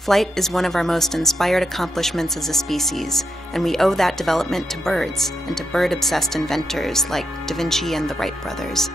Flight is one of our most inspired accomplishments as a species, and we owe that development to birds and to bird obsessed inventors like Da Vinci and the Wright brothers.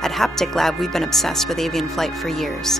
At Haptic Lab, we've been obsessed with avian flight for years.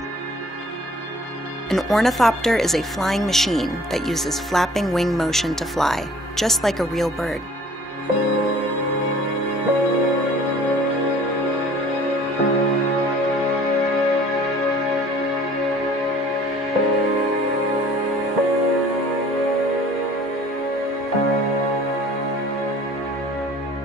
An ornithopter is a flying machine that uses flapping wing motion to fly, just like a real bird.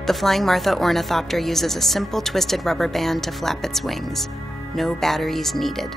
The Flying Martha ornithopter uses a simple twisted rubber band to flap its wings. No batteries needed.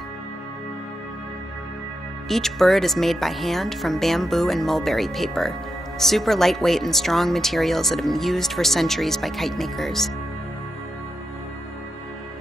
Each bird is made by hand from bamboo and mulberry paper, super lightweight and strong materials that have been used for centuries by kite makers.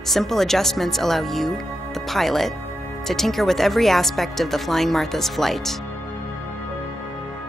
Simple adjustments allow you, the pilot, to tinker with every aspect of the Flying Martha's flight,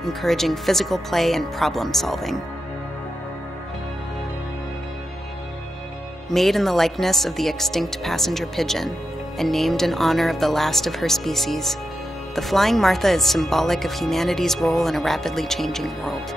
encouraging physical play and problem solving. Made in the likeness of the extinct passenger pigeon and named in honor of the last of her species, the Flying Martha is symbolic of humanity's role in a rapidly changing world.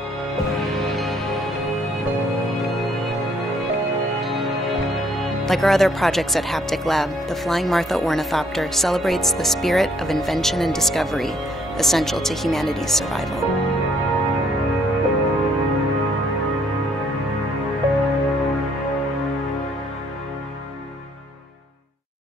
Like our other projects at Haptic Lab, the Flying Martha Ornithopter celebrates the spirit of invention and discovery essential to humanity's survival.